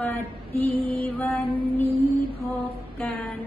วัสดีวันนี้พบกัน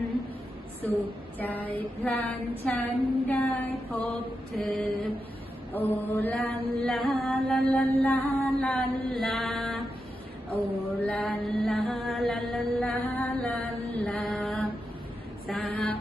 สุขใจพลันฉันได้พบเธอ โอลาลาลาลาลาลาลาโอลาลาลาลาลาลาลาส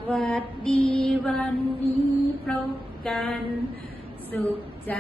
วัสดีวันนี้พบกัน สุขใจ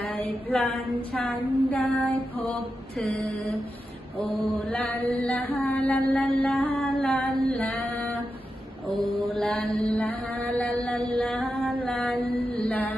พลันฉันได้พบเธอ โอลาลาลาลาลาลาลาโอลาลาลาลาลาลาลา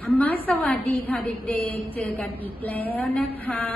ธรรมะสวัสดีค่ะเด็กๆ เจอกันอีกแล้วนะคะ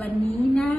วันนี้นะ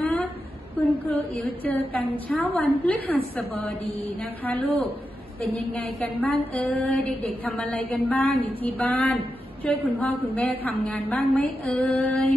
คุณครูอิ๋วเจอกันเช้าวันพฤหัสบดีนะคะลูกเป็นยังไงกันบ้างเอ่ยเด็ก ๆทำอะไรกันบ้างอยู่ที่บ้าน ช่วยคุณพ่อคุณแม่ทำงานบ้างไหมเอ่ย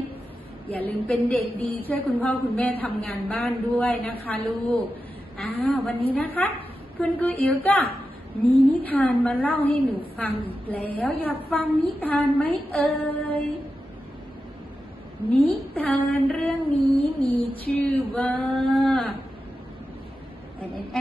อย่าลืมเป็นเด็กดีช่วยคุณพ่อคุณแม่ทำงานบ้านด้วยนะคะลูกอ่าวันนี้นะคะ คุณครูอิ๋วก็มีนิทานมาเล่าให้หนูฟังอีกแล้ว อยากฟังนิทานไหมเอ่ย นิทานเรื่องนี้มีชื่อว่าแอนแอนแอ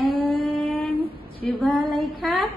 นชื่อว่าอะไรครับ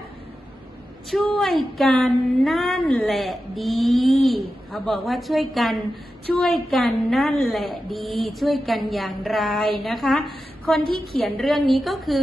ช่วยกันนั่นแหละดี เขาบอกว่าช่วยกัน ช่วยกันนั่นแหละดี ช่วยกันอย่างไรนะคะ คนที่เขียนเรื่องนี้ก็คือ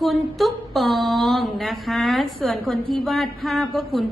คุณตุ๊กปองนะคะ ส่วนคนที่วาดภาพก็คุณ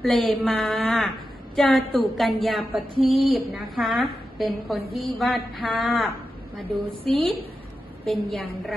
เปลมาจาตุกัญญาประทีปนะคะ เป็นคนที่วาดภาพ มาดูซิเป็นอย่างไร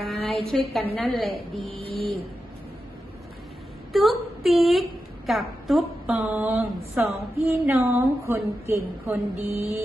ช่วยกันนั่นแหละดี ตุ๊ก ติ๊กกับตุ๊กปองสองพี่น้องคนเก่งคนดี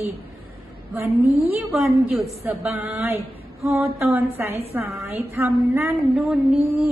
วันนี้วันหยุดสบาย พอตอนสายสายทำนั่นนู่นนี่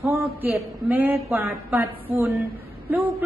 พ่อเก็บแม่กวาดปัดฝุ่น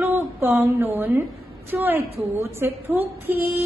ลูกๆกองหนุน ช่วยถูเช็ดทุกที่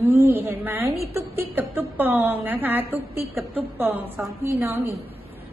นี่เห็นไหมนี่ตุ๊กติ๊กกับตุ๊กปองนะคะ ตุ๊กติ๊กกับตุ๊กปองสองพี่น้องนี่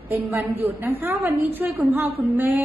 เป็นวันหยุดนะคะ วันนี้ช่วยคุณพ่อคุณแม่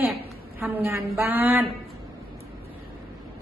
ทำงานบ้าน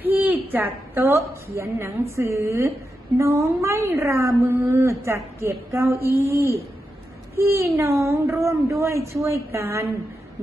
พี่จัดโต๊ะเขียนหนังสือ น้องไม่รามือจัดเก็บเก้าอี้พี่น้องร่วมด้วยช่วยกัน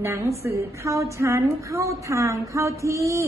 หนังสือเข้าชั้นเข้าทางเข้าที่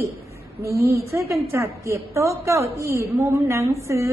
นี่ช่วยกันจัดเก็บโต๊ะเก้าอี้มุมหนังสือ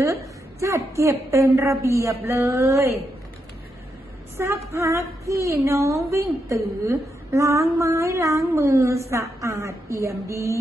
จัดเก็บเป็นระเบียบเลย สักพักพี่น้องวิ่งตือ ล้างไม้ล้างมือสะอาดเอี่ยมดี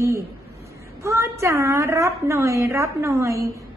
พ่อจ๋ารับหน่อยรับหน่อย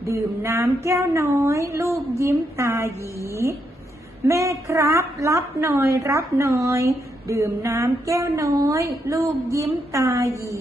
ดื่มน้ำแก้วน้อย ลูกยิ้มตาหยี แม่ครับรับหน่อยรับหน่อย ดื่มน้ำแก้วน้อย ลูกยิ้มตาหยี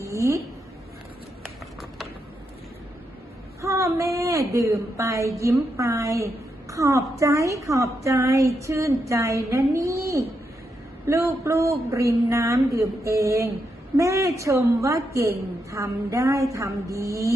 พ่อแม่ดื่มไปยิ้มไป ขอบใจขอบใจชื่นใจนะนี่ ลูกลูกรินน้ำดื่มเอง แม่ชมว่าเก่งทำได้ทำดี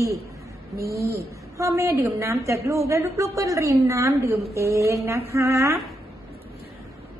นี่พ่อแม่ดื่มน้ำจากลูกและลูกๆก็รินน้ำดื่มเองนะคะ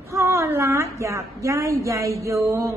พ่อละอยากย่ายใยโยง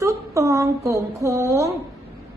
ตุ๊กปองโก่งโค้ง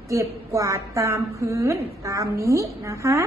เก็บกวาดตามพื้นตามนี้นะคะ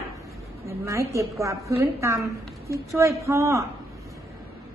เห็นไหมเก็บกวาดพื้นตามที่ช่วยพ่อ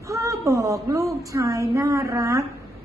พ่อบอกลูกชายน่ารัก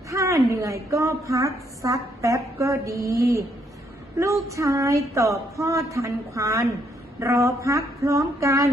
ถ้าเหนื่อยก็พักสักแป๊บก็ดี ลูกชายตอบพ่อทันควัน รอพักพร้อมกัน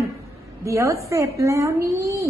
เดี๋ยวเสร็จแล้วนี่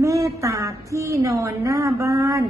แม่ตากที่นอนหน้าบ้าน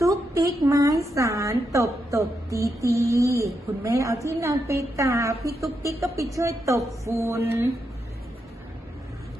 ตุ๊กติ๊กไม้สารตบตบตีตีคุณแม่เอาที่นอนไปตากพี่ตุ๊กติ๊กก็ไปช่วยตบฝุ่น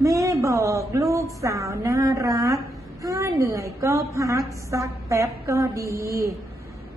แม่บอกลูกสาวน่ารัก ถ้าเหนื่อยก็พักสักแป๊บก็ดี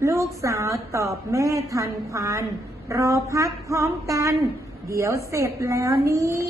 ลูกสาวตอบแม่ทันควัน รอพักพร้อมกัน เดี๋ยวเสร็จแล้วนี่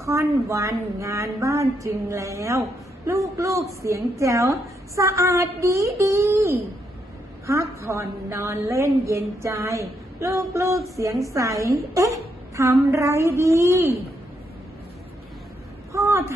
ค่อนวันงานบ้านจึงแล้ว ลูกลูกๆเสียงแจ๋วสะอาดดีดีพักผ่อนนอนเล่นเย็นใจ ลูกลูกๆเสียงใส เอ๊ะทำไรดี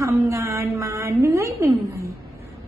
ทำงานมาเหนื่อยเหนื่อย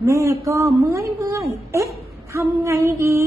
แม่ก็เมื่อยเมื่อยเอ๊ะทำไงดี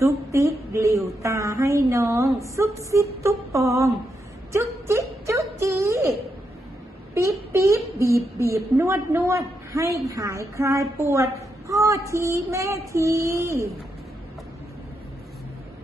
ตุ๊กติ๊กหลิวตาให้น้อง ซุบซิบตุ๊กปอง จุ๊กจิ๊กจุ๊กจีปี๊บบีบบีบนวดนวดให้หายคลายปวด พ่อทีแม่ที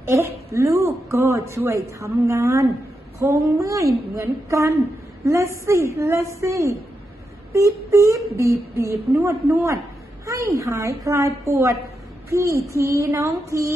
เอ๊ะ ลูกก็ช่วยทำงาน คงเมื่อยเหมือนกัน ละสิละสิ ปี๊บปี๊บบีบบีบนวดนวด ให้หายคลายปวด พี่ทีน้องที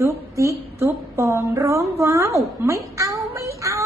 ตุ๊กติ๊กตุ๊บปองร้องว้าว ไม่เอาไม่เอา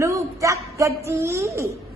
ลูกจักกะจี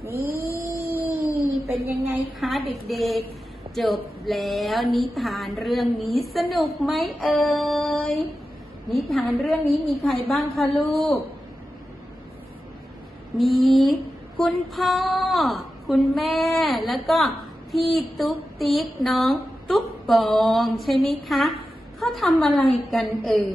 นี่ เป็นยังไงคะเด็กๆ จบแล้วนิทานเรื่องนี้สนุกไหมเอ่ยนิทานเรื่องนี้มีใครบ้างคะลูก มี คุณพ่อ คุณแม่ แล้วก็พี่ตุ๊กติ๊กน้องตุ๊กปองใช่ไหมคะเขาทำอะไรกันเอ่ย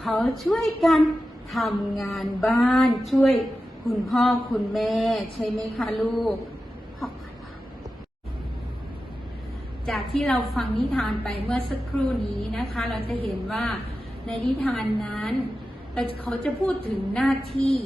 เขาช่วยกันทำงานบ้านช่วยคุณพ่อคุณแม่ใช่ไหมคะลูก จากที่เราฟังนิทานไปเมื่อสักครู่นี้นะคะ เราจะเห็นว่าในนิทานนั้น เขาจะพูดถึงหน้าที่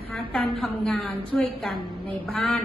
นะคะการทำงานช่วยกันในบ้าน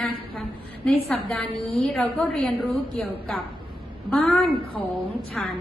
นะคะในสัปดาห์นี้เราก็เรียนรู้เกี่ยวกับบ้านของฉัน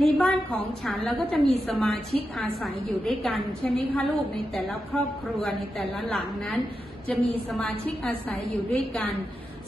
ในบ้านของฉันเราก็จะมีสมาชิกอาศัยอยู่ด้วยกัน ใช่ไหมคะลูกในแต่ละครอบครัวในแต่ละหลังนั้น จะมีสมาชิกอาศัยอยู่ด้วยกัน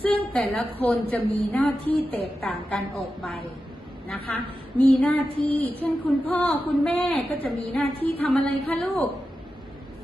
ซึ่งแต่ละคนจะมีหน้าที่แตกต่างกันออกไปนะคะ มีหน้าที่เช่นคุณพ่อคุณแม่ก็จะมีหน้าที่ทำอะไรคะลูก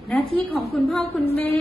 หน้าที่ของคุณพ่อคุณแม่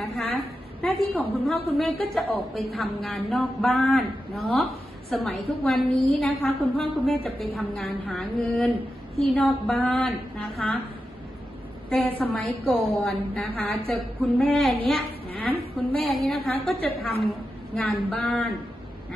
นะคะ หน้าที่ของคุณพ่อคุณแม่ก็จะออกไปทำงานนอกบ้านเนาะสมัยทุกวันนี้นะคะ คุณพ่อคุณแม่จะไปทำงานหาเงินที่นอกบ้านนะคะ แต่สมัยก่อนนะคะจะคุณแม่เนี้ยนะคุณแม่นี่นะคะก็จะทำงานบ้าน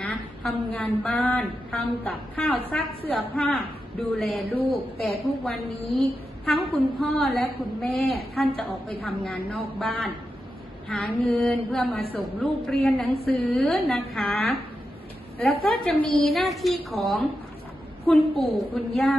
นะทำงานบ้านทำกับข้าวซักเสื้อผ้าดูแลลูก แต่ทุกวันนี้ ทั้งคุณพ่อและคุณแม่ท่านจะออกไปทำงานนอกบ้าน หาเงินเพื่อมาส่งลูกเรียนหนังสือนะคะ แล้วก็จะมีหน้าที่ของคุณปู่คุณย่า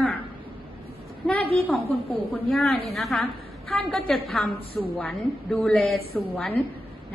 หน้าที่ของคุณปู่คุณย่าเนี่ยนะคะ ท่านก็จะทำสวนดูแลสวน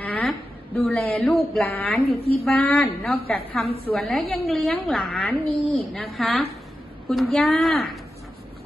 นะดูแลลูกหลานอยู่ที่บ้าน นอกจากทำสวนแล้วยังเลี้ยงหลานนี่นะคะ คุณย่า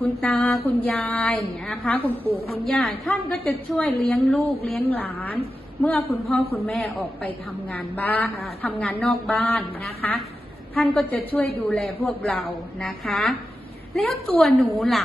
คุณตาคุณยายเนี่ยนะคะ คุณปู่คุณย่าท่านก็จะช่วยเลี้ยงลูกเลี้ยงหลาน เมื่อคุณพ่อคุณแม่ออกไปทำงานบ้านอ่าทำงานนอกบ้านนะคะ ท่านก็จะช่วยดูแลพวกเรานะคะ แล้วตัวหนูล่ะ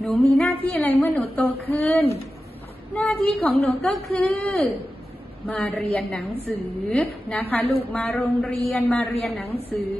หนูมีหน้าที่อะไรเมื่อหนูโตขึ้น หน้าที่ของหนูก็คือมาเรียนหนังสือนะคะ ลูกมาโรงเรียนมาเรียนหนังสือ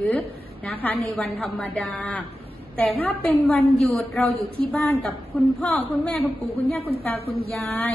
นะคะ ในวันธรรมดา แต่ถ้าเป็นวันหยุดเราอยู่ที่บ้านกับคุณพ่อคุณแม่คุณปู่คุณย่าคุณตาคุณยาย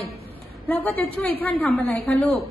เราก็จะช่วยท่านทำอะไรคะลูก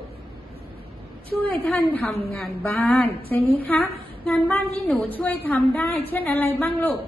ช่วยท่านทำงานบ้านใช่ไหมคะ งานบ้านที่หนูช่วยทำได้ เช่นอะไรบ้างลูก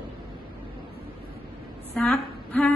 ซักผ้า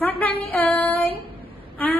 ซักได้ไหมเอ่ยอ้า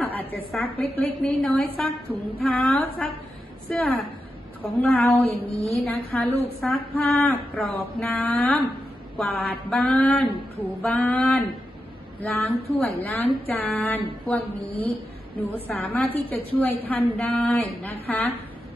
วอาจจะซักเล็กๆน้อยๆซักถุงเท้าซักเสื้อของเราอย่างนี้นะคะ ลูกซักผ้ากรอกน้ำ กวาดบ้าน ถูบ้าน ล้างถ้วยล้างจาน พวกนี้หนูสามารถที่จะช่วยท่านได้นะคะ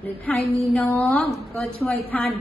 หรือใครมีน้องก็ช่วยท่าน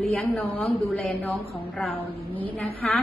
เลี้ยงน้องดูแลน้องของเราอย่างนี้นะคะ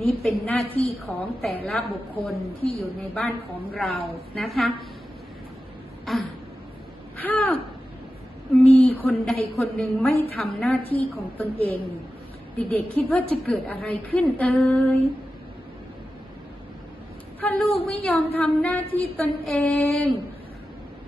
นี่เป็นหน้าที่ของแต่ละบุคคลที่อยู่ในบ้านของเรานะคะะถ้ามีคนใดคนหนึ่งไม่ทำหน้าที่ของตนเอง เด็กๆคิดว่าจะเกิดอะไรขึ้นเอ่ย ถ้าลูกไม่ยอมทำหน้าที่ตนเอง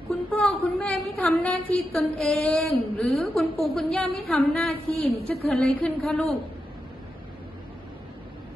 คุณพ่อคุณแม่ไม่ทำหน้าที่ตนเอง หรือคุณปู่คุณย่าไม่ทำหน้าที่นี่จะเกิดอะไรขึ้นคะลูก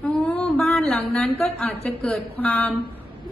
โอ้บ้านหลังนั้นก็อาจจะเกิดความ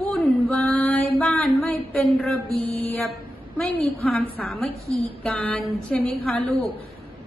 วุ่นวายบ้านไม่เป็นระเบียบ ไม่มีความสามัคคีกันใช่ไหมคะลูก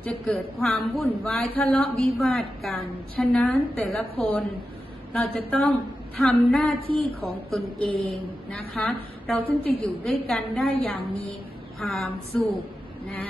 จะเกิดความวุ่นวายทะเลาะวิวาทกัน ฉะนั้นแต่ละคนเราจะต้องทำหน้าที่ของตนเองนะคะ เราถึงจะอยู่ด้วยกันได้อย่างมีความสุขนะ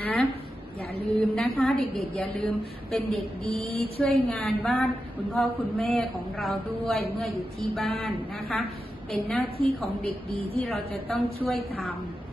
อย่าลืมนะคะ เด็กๆ อย่าลืมเป็นเด็กดีช่วยงานบ้านคุณพ่อคุณแม่ของเราด้วยเมื่ออยู่ที่บ้านนะคะ เป็นหน้าที่ของเด็กดีที่เราจะต้องช่วยท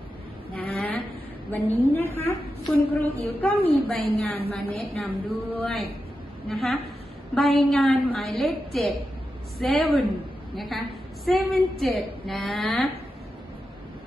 ำนะ วันนี้นะคะ คุณครูอิ๋วก็มีใบงานมาแนะนำด้วยนะคะ ใบงานหมายเลขเจ็ด seven นะคะ seven เจ็ดนะ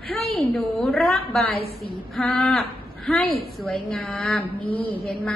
ให้หนูระบายสีภาพ ให้สวยงาม นี่เห็นไหม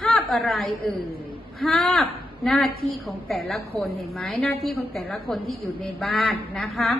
ภาพอะไรเอ่ย ภาพหน้าที่ของแต่ละคนเห็นไหมหน้าที่ของแต่ละคนที่อยู่ในบ้านนะคะ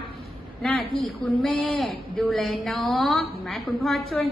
หน้าที่คุณแม่ดูแลน้องเห็นไหมคุณพ่อช่วย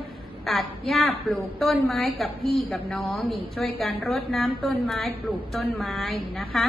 ตัดหญ้าปลูกต้นไม้กับพี่กับน้องนี่ช่วยกันรดน้ำต้นไม้ปลูกต้นไม้นี่นะคะ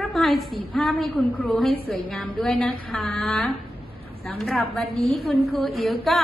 ระบายสีภาพให้คุณครูให้สวยงามด้วยนะคะสำหรับวันนี้คุณครูอิ๋วก็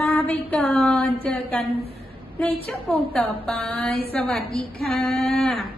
ลาไปก่อน เจอกันในชั่วโมงต่อไป สวัสดีค่ะ